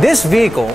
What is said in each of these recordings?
This vehicle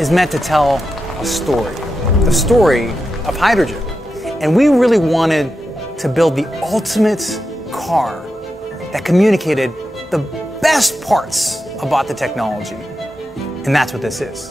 is meant to tell a story, the story of hydrogen. And we really wanted to build the ultimate car that communicated the best parts about the technology. And that's what this is.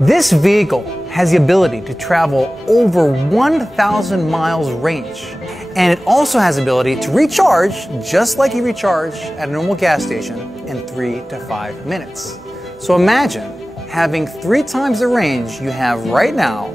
This vehicle has the ability to travel over 1,000 miles range. And it also has the ability to recharge just like you recharge at a normal gas station in three to five minutes. So imagine having three times the range you have right now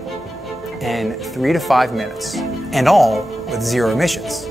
in three to five minutes, and all with zero emissions.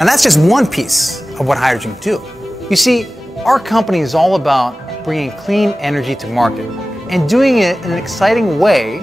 And that's just one piece of what hydrogen can do. You see, our company is all about bringing clean energy to market and doing it in an exciting way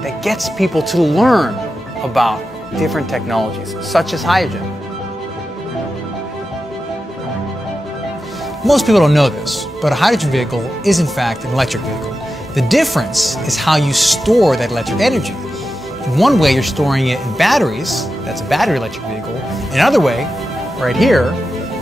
that gets people to learn about different technologies, such as hydrogen. Most people don't know this, but a hydrogen vehicle is in fact an electric vehicle. The difference is how you store that electric energy. In one way, you're storing it in batteries, that's a battery electric vehicle. In another way, right here,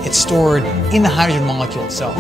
it's stored in the hydrogen molecule itself.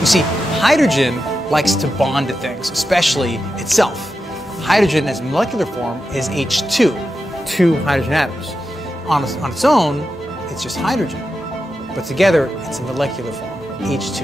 You see, hydrogen likes to bond to things, especially itself. Hydrogen as molecular form is H2, two hydrogen atoms. On, on its own, it's just hydrogen. But together, it's a molecular form, H2.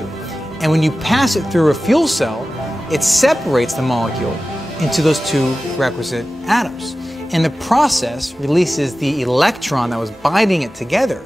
And when you pass it through a fuel cell, it separates the molecule into those two requisite atoms. And the process releases the electron that was binding it together.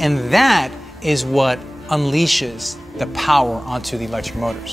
And that is what unleashes the power onto the electric motors.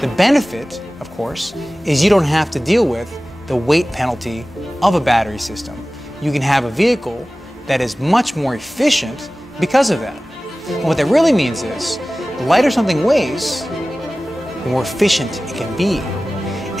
The benefit, of course, is you don't have to deal with the weight penalty of a battery system. You can have a vehicle that is much more efficient because of that. And what that really means is, the lighter something weighs, the more efficient it can be.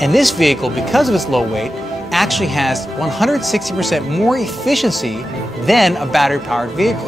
And this vehicle, because of its low weight, actually has 160% more efficiency than a battery powered vehicle.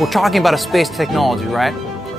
We're talking about a space technology, right?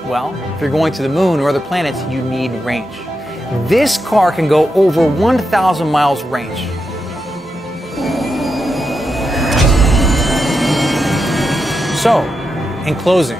Well, if you're going to the moon or other planets, you need range. This car can go over 1,000 miles range. So, in closing,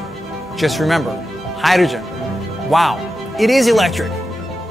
just remember hydrogen, wow, it is electric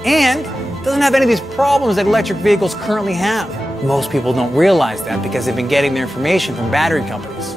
and doesn't have any of these problems that electric vehicles currently have. Most people don't realize that because they've been getting their information from battery companies.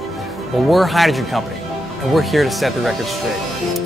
Well, we're a hydrogen company, and we're here to set the record straight.